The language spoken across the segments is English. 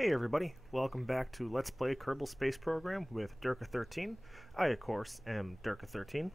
Hey everybody, welcome back to Let's Play Kerbal Space Program with Derka13. I, of course, am Derka13.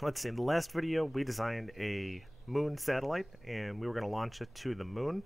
Let's see, in the last video we designed a moon satellite and we were going to launch it to the moon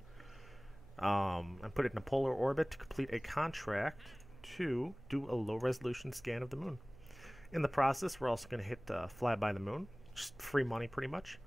um, and put it in a polar orbit to complete a contract to do a low resolution scan of the moon. In the process, we're also going to hit uh, fly by the moon, just free money pretty much.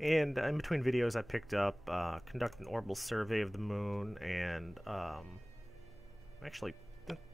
And in between videos, I picked up uh, conduct an orbital survey of the moon and um, actually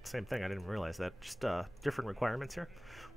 same thing. I didn't realize that. Just uh, different requirements here.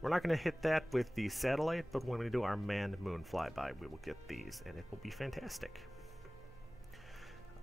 We're not going to hit that with the satellite, but when we do our manned moon flyby, we will get these, and it will be fantastic.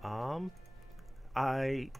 Um, I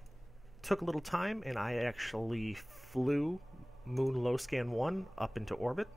took a little time, and I actually flew Moon Low Scan 1 up into orbit.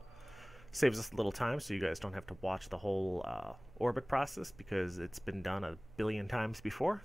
Saves us a little time, so you guys don't have to watch the whole uh, orbit process, because it's been done a billion times before.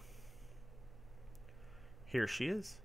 Here she is.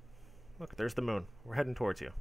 Look, there's the moon. We're heading towards you.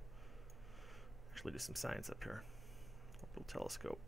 Actually do some science up here. Orbital telescope.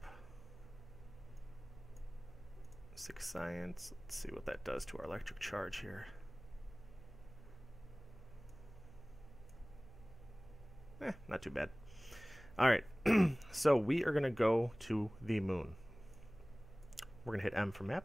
Six science. Let's see what that does to our electric charge here. Eh, not too bad. Alright, so we are going to go to the moon. We're going to hit M for map.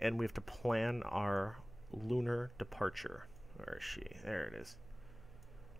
And we have to plan our lunar departure. Where is she? There it is.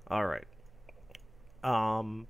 All right. Um,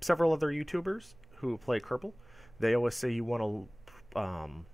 several other YouTubers who play Kerbal, they always say you want to um,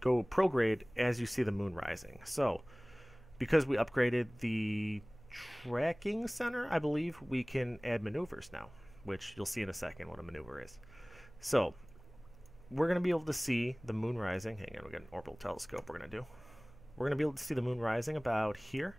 go prograde as you see the moon rising. So, because we upgraded the tracking center, I believe we can add maneuvers now, which you'll see in a second what a maneuver is. So, we're going to be able to see the moon rising. Hang on, we got an orbital telescope we're going to do. We're going to be able to see the moon rising about here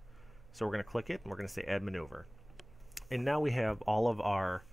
so we're going to click it and we're going to say add maneuver. And now we have all of our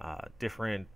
uh, different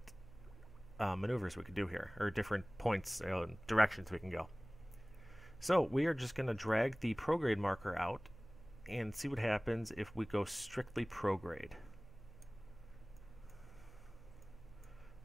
uh, maneuvers we could do here, or different points, uh, directions we can go. So we are just going to drag the prograde marker out and see what happens if we go strictly prograde.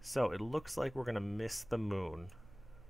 So it looks like we're going to miss the moon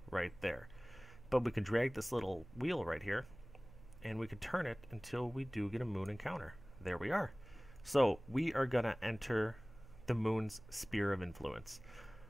right there. But we can drag this little wheel right here and we could turn it until we do get a moon encounter. There we are. So we are going to enter the moon's sphere of influence.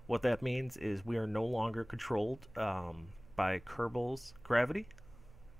What that means is we are no longer controlled um, by Kerbal's gravity,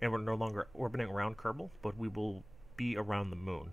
and we're no longer orbiting around Kerbal, but we will be around the moon.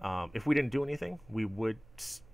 Um, if we didn't do anything, we would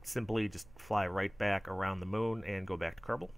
simply just fly right back around the moon and go back to Kerbal.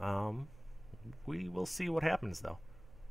Um, we will see what happens, though.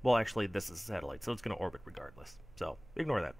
Well, actually, this is a satellite, so it's going to orbit regardless. So ignore that.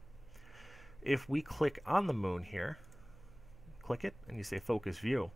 If we click on the moon here, click it, and you say focus view,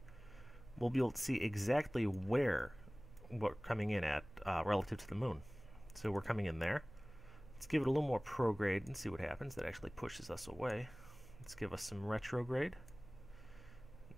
we'll be able to see exactly where we're coming in at uh, relative to the moon. So we're coming in there. Let's give it a little more prograde and see what happens. That actually pushes us away. Let's give us some retrograde.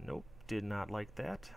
Nope, did not like that.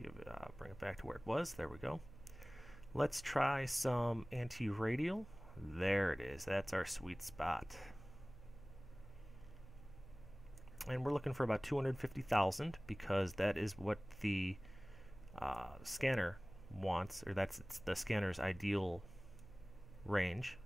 Give uh, bring it back to where it was. There we go. Let's try some anti-radial. There it is. That's our sweet spot. And we're looking for about 250,000 because that is what the uh, scanner wants, or that's the scanner's ideal range.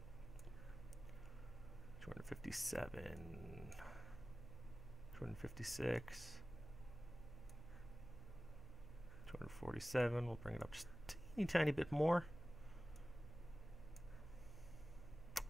257, 256, 247. We'll bring it up just teeny tiny bit more.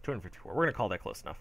254. We're going to call that close enough.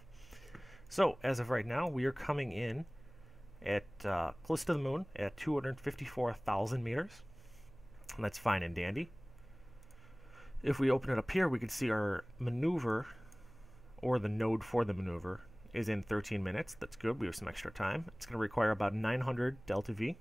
So, as of right now, we are coming in at uh, close to the moon at 254,000 meters. And that's fine and dandy. If we open it up here, we can see our maneuver, or the node for the maneuver, is in 13 minutes. That's good. We have some extra time. It's going to require about 900 delta V.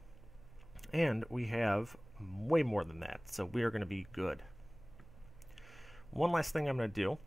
And we have way more than that, so we are going to be good. One last thing I'm going to do.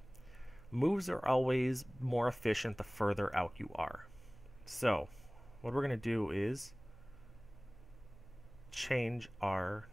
Moves are always more efficient the further out you are. So, what we're going to do is change our...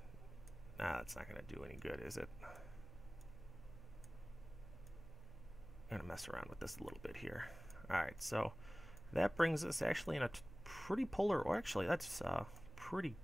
Nah, that's not going to do any good, is it? I'm going to mess around with this a little bit here. Alright, so that brings us actually in a pretty polar... Or actually, that's uh, pretty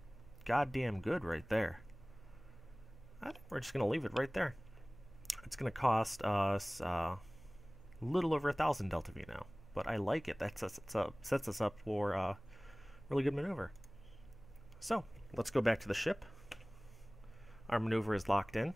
goddamn good right there. I think we're just going to leave it right there. It's going to cost us uh, a little over a thousand Delta V now. but I like it. That sets us up, sets us up for a uh, really good maneuver. So, let's go back to the ship. Our maneuver is locked in.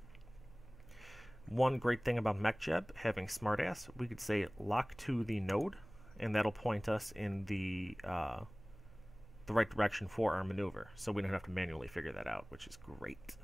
One great thing about MechJeb having smartass, we could say lock to the node, and that'll point us in the uh, the right direction for our maneuver, so we don't have to manually figure that out, which is great.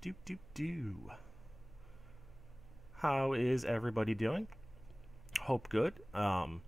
Do do do. How is everybody doing? Hope good. Um,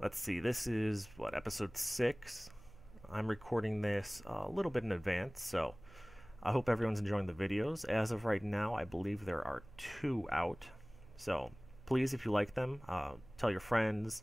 let's see. This is what episode six. I'm recording this a little bit in advance, so I hope everyone's enjoying the videos. As of right now, I believe there are two out. So please, if you like them, uh, tell your friends,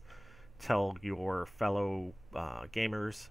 tell your fellow uh, gamers,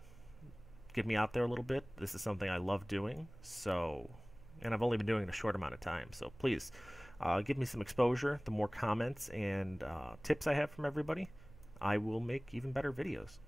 get me out there a little bit. This is something I love doing. So and I've only been doing it a short amount of time. So please uh, give me some exposure. The more comments and uh, tips I have from everybody, I will make even better videos.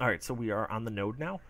All right, so we are on the node now,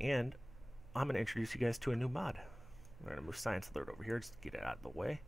and I'm going to introduce you guys to a new mod. I'm going to move Science Alert over here just to get it out of the way.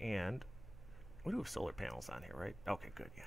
And we do have solar panels on here, right? Okay, good, yeah.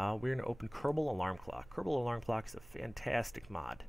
Uh, we're going to open Kerbal Alarm Clock. Kerbal Alarm Clock is a fantastic mod.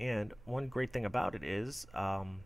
And one great thing about it is um,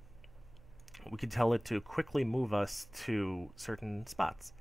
we can tell it to quickly move us to certain spots.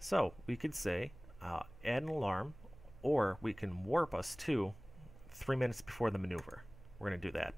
So we could say uh, add an alarm, or we can warp us to three minutes before the maneuver. We're going to do that.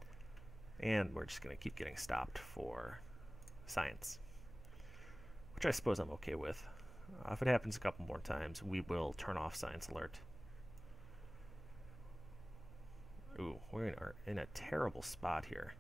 And we're just going to keep getting stopped for science, which I suppose I'm okay with. Uh, if it happens a couple more times, we will turn off science alert. Ooh, we're in, in a terrible spot here.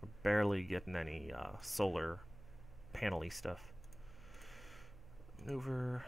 We're barely getting any uh, solar panely stuff. Maneuver.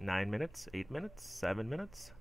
Nine minutes, eight minutes, seven minutes.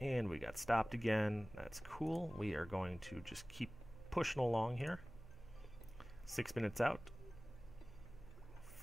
And we got stopped again. That's cool. We are going to just keep pushing along here. Six minutes out.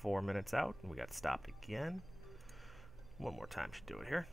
Four minutes out. And we got stopped again. One more time should do it here.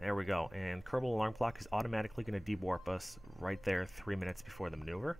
There we go. And Kerbal Alarm Clock is automatically going to dewarp us right there three minutes before the maneuver.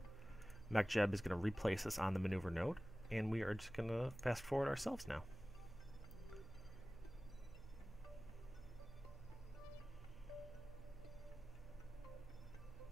MechJeb is going to replace us on the maneuver node. And we are just going to fast forward ourselves now.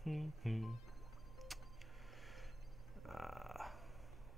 Hmm hmm uh,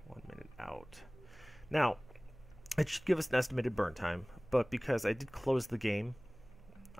one minute out. Now, it should give us an estimated burn time, but because I did close the game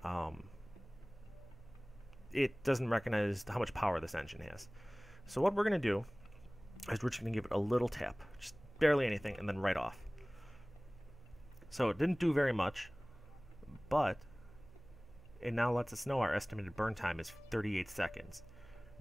um, it doesn't recognize how much power this engine has. So what we're going to do is we're just going to give it a little tap, just barely anything, and then right off. So it didn't do very much, but it now lets us know our estimated burn time is 38 seconds.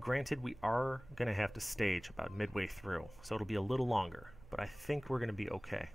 Granted, we are going to have to stage about midway through, so it'll be a little longer, but I think we're going to be okay.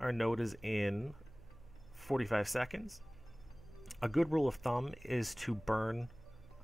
Our node is in 45 seconds, a good rule of thumb is to burn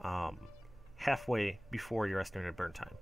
um, halfway before your estimated burn time.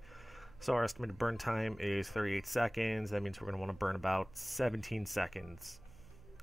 So our estimated burn time is 38 seconds. That means we're going to want to burn about 17 seconds,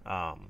um,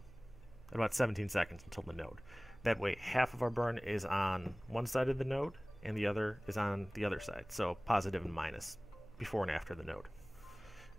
about 17 seconds until the node. That way, half of our burn is on one side of the node, and the other is on the other side. So positive and minus before and after the node.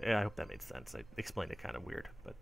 Yeah, I hope that made sense. I explained it kind of weird, but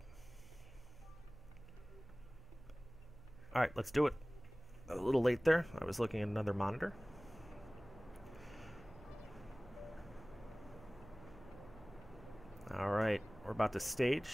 Alright, let's do it. A little late there. I was looking at another monitor. Alright, we're about to stage.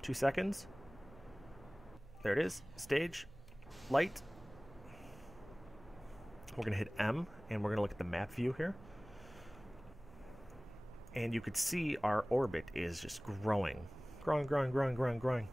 Two seconds. There it is. Stage. Light. We're going to hit M, and we're going to look at the map view here. And you could see our orbit is just growing. Growing, growing, growing, growing, growing.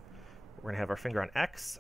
We're going to have our finger on X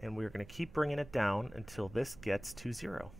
and we're going to keep bringing it down until this gets to zero.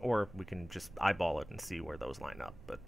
Or we can just eyeball it and see where those line up, but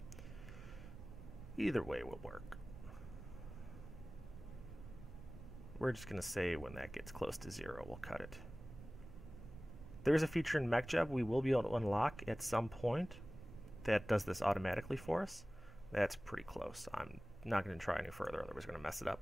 either way will work. We're just going to say when that gets close to zero, we'll cut it. There's a feature in MechJeb we will be able to unlock at some point that does this automatically for us. That's pretty close. I'm not going to try any further, otherwise going to mess it up.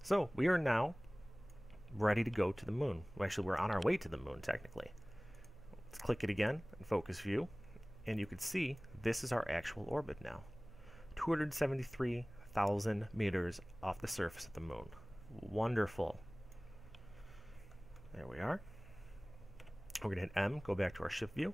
So we are now ready to go to the moon. Actually, we're on our way to the moon, technically. Let's click it again in focus view, and you can see this is our actual orbit now. 273,000 meters off the surface of the moon. Wonderful. There we are. We're going to hit M, go back to our ship view.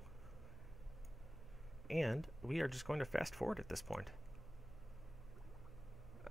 And we are just going to fast forward at this point.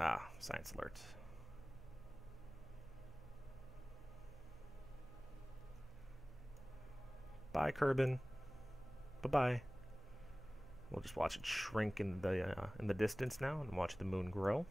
Ah, science alert. Bye, Kerbin. Bye-bye. We'll just watch it shrink in the uh, in the distance now and watch the moon grow.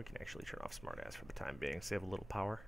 We can actually turn off smartass for the time being, save a little power.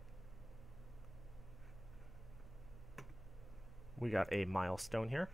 We got a milestone here.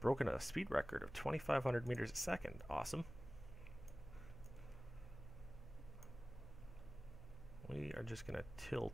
Broken a speed record of 2,500 meters a second. Awesome. We are just going to tilt.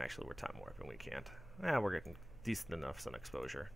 Actually, we're time warping. We can't. Ah, we're getting decent enough sun exposure.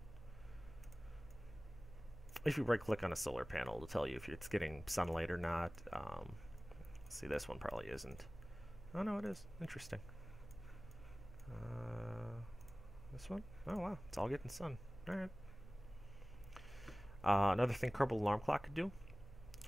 If you right click on a solar panel, it'll tell you if it's getting sunlight or not. Um, see, this one probably isn't. Oh, no, it is. Interesting. Uh, this one? Oh, wow. It's all getting sun. All right. Uh, another thing Kerbal Alarm Clock could do,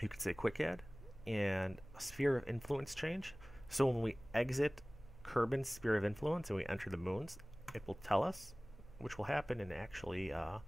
you could say quick add and a sphere of influence change. So when we exit Kerbin's sphere of influence and we enter the moons, it will tell us, which will happen in actually uh,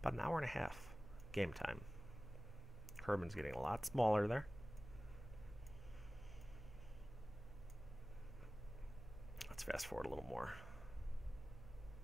about an hour and a half game time. Kerbin's getting a lot smaller there. Let's fast forward a little more.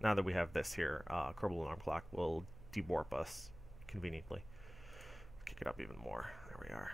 Now that we have this here, uh, Kerbal Alarm Clock will dewarp us conveniently. Kick it up even more. There we are.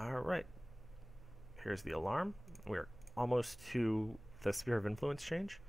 All right. Here's the alarm. We're almost to the sphere of influence change.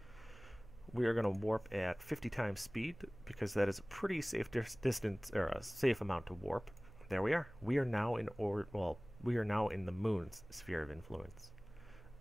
We are going to warp at 50 times speed because that is a pretty safe dis distance or a safe amount to warp. There we are. We are now in or well, we are now in the moon's sphere of influence.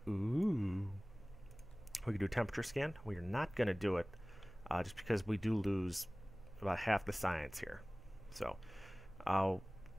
Ooh. We can do temperature scan. We are not going to do it uh, just because we do lose about half the science here. So uh,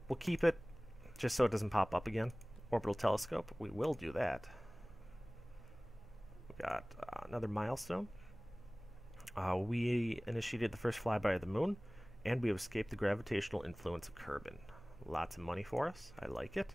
we'll keep it just so it doesn't pop up again. Orbital telescope, we will do that. We got uh, another milestone. Uh, we initiated the first flyby of the moon, and we have escaped the gravitational influence of Kerbin. Lots of money for us. I like it.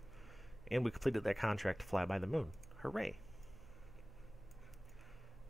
And we completed that contract to fly by the moon. Hooray.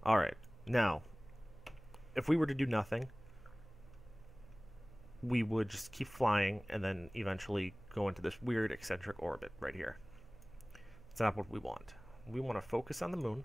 Alright, now, if we were to do nothing, we would just keep flying and then eventually go into this weird eccentric orbit right here. It's not what we want. We want to focus on the moon.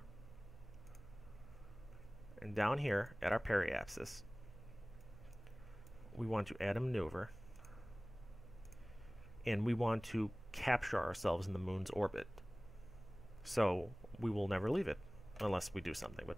And down here at our periapsis, we want to add a maneuver. And we want to capture ourselves in the moon's orbit. So we will never leave it unless we do something. But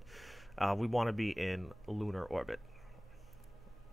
uh, we want to be in lunar orbit.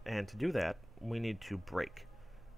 And to do that, we need to brake.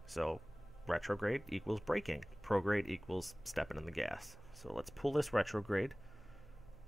So retrograde equals braking. Prograde equals stepping in the gas. So let's pull this retrograde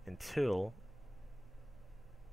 until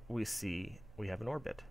we see we have an orbit.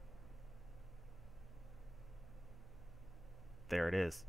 There it is.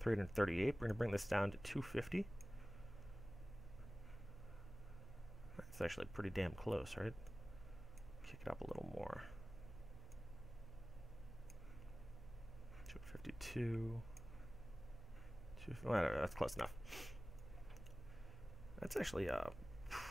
338. We're going to bring this down to 250. That's actually pretty damn close, right? Kick it up a little more. 252. Well, that's close enough. That's actually a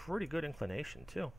pretty good inclination, too.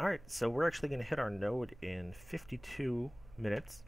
Alright, so we're actually going to hit our node in 52 minutes.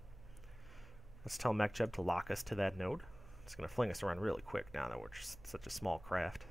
Let's tell MechJeb to lock us to that node. It's going to fling us around really quick now that we're such a small craft.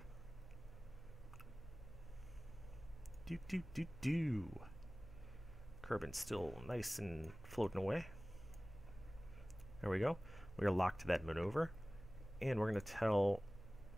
Do do do do. Kerbin's still nice and floating away. There we go. We are locked to that maneuver. And we're going to tell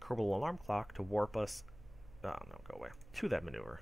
Kerbal Alarm Clock to warp us, oh no, go away, to that maneuver.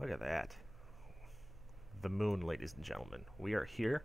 Look at that the moon, ladies and gentlemen. We are here.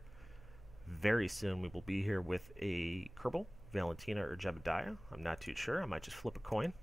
Very soon we will be here with a Kerbal, Valentina, or Jebediah. I'm not too sure. I might just flip a coin.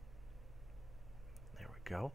There we go.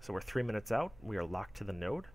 So we're three minutes out. We are locked to the node.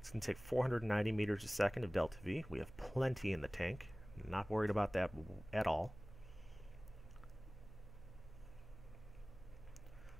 It's going to take 490 meters a second of delta V. We have plenty in the tank. Not worried about that at all.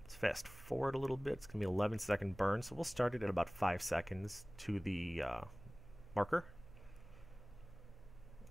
Let's fast forward a little bit. It's going to be 11 second burn, so we'll start it at about 5 seconds to the uh, marker.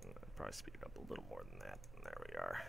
I'll probably speed it up a little more than that. There we are.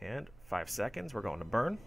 And 5 seconds, we're going to burn.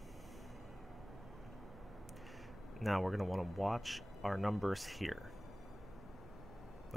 Now we're going to want to watch our numbers here.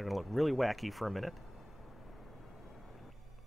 They're going to look really wacky for a minute.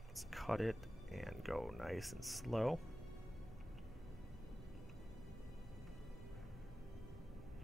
Let's cut it and go nice and slow.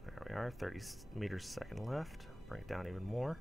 There we are, 30 meters second left. Bring it down even more.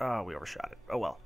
Oh, we overshot it. Oh well.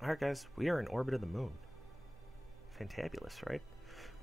Alright guys, we are in orbit of the moon. Fantabulous, right?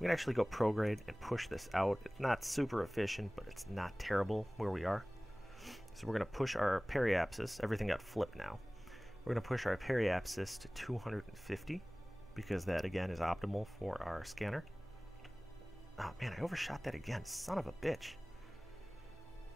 We can actually go prograde and push this out. It's not super efficient, but it's not terrible where we are. So we're going to push our periapsis. Everything got flipped now. We're going to push our periapsis to 250 because that, again, is optimal for our scanner. Oh, man, I overshot that again. Son of a bitch.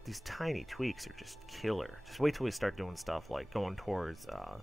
These tiny tweaks are just killer. Just wait till we start doing stuff like going towards uh,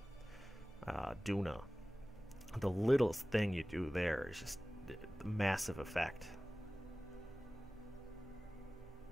uh, Duna. The littlest thing you do there is just massive effect.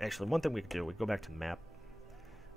Actually, one thing we could do, we go back to the map.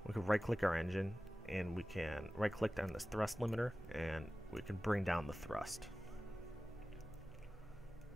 We could right-click our engine, and we can right-click on this thrust limiter, and we can bring down the thrust.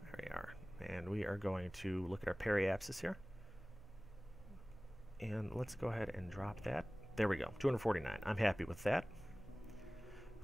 There we are. And we are going to look at our periapsis here. And let's go ahead and drop that. There we go, 249. I'm happy with that.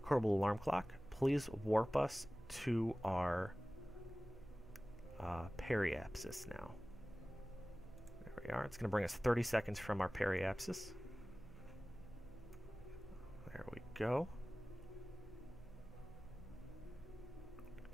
Kerbal alarm clock, please warp us to our uh, periapsis now. There we are. It's going to bring us 30 seconds from our periapsis. There we go.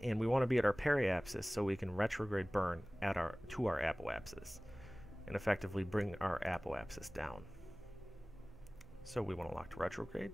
And we want to be at our periapsis so we can retrograde burn at our to our apoapsis and effectively bring our apoapsis down. So we want to lock to retrograde.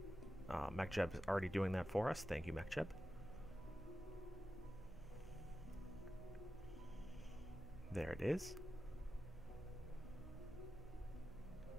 Uh, is already doing that for us. Thank you, MechJeb. There it is.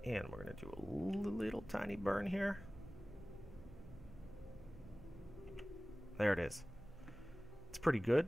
And we're going to do a little tiny burn here. There it is. It's pretty good.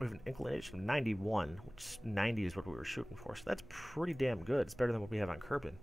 We have an inclination of 91, which 90 is what we were shooting for. So that's pretty damn good. It's better than what we have on Kerbin.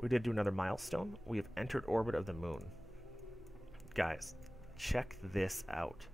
We did do another milestone. We have entered orbit of the moon. Guys, check this out.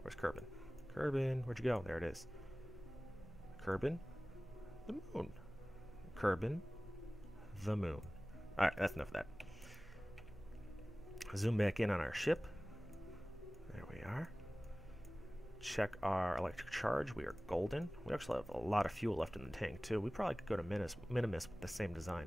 Where's Kerbin? Kerbin, where'd you go? There it is. Kerbin, the moon. Kerbin, the moon. Alright, that's enough of that. Zoom back in on our ship. There we are. Check our electric charge. We are golden. We actually have a lot of fuel left in the tank, too. We probably could go to Minimus, Minimus with the same design.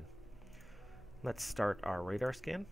Let's start our radar scan.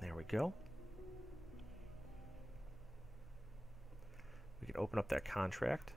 There we go. We can open up that contract.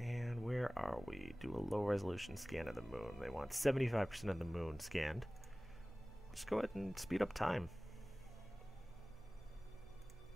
And where are we? Do a low resolution scan of the moon. They want 75% of the moon scanned. Just go ahead and speed up time.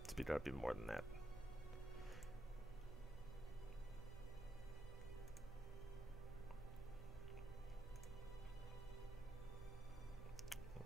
Speed up even more than that.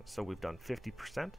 So we've done 50%.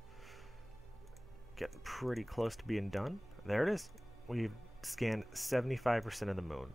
Getting pretty close to being done. There it is. We've scanned 75% of the moon.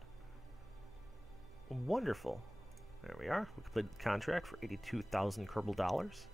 Wonderful. There we are. We completed the contract for 82,000 Kerbal dollars.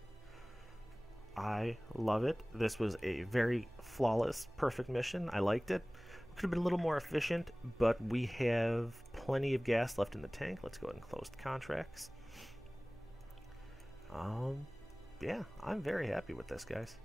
I love it. This was a very flawless, perfect mission. I liked it. Could have been a little more efficient, but we have plenty of gas left in the tank. Let's go ahead and close the contracts. Um, yeah, I'm very happy with this, guys.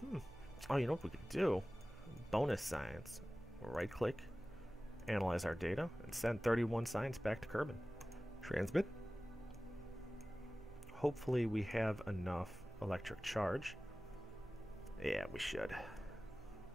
Hmm. Oh, you know what we could do? Bonus science. Right click, analyze our data, and send 31 signs back to Kerbin. Transmit. Hopefully we have enough electric charge. Yeah, we should.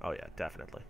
Oh yeah, definitely.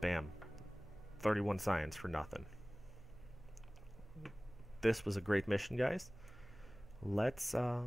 Bam. 31 science for nothing. This was a great mission, guys. Let's uh,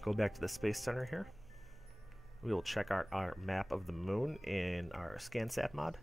go back to the Space Center here. We will check our, our map of the moon in our ScanSat mod.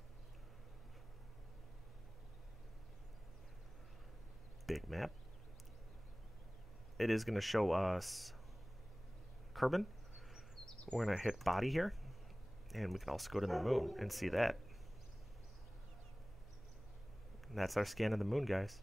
Big map. It is going to show us Kerbin. We're going to hit body here. And we can also go to the moon and see that. And that's our scan of the moon, guys.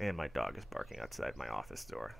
And my dog is barking outside my office door.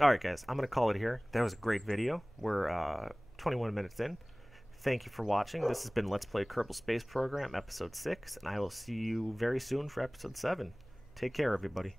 Alright guys, I'm going to call it here. That was a great video. We're uh, 21 minutes in. Thank you for watching. This has been Let's Play Kerbal Space Program, Episode 6, and I will see you very soon for Episode 7. Take care, everybody.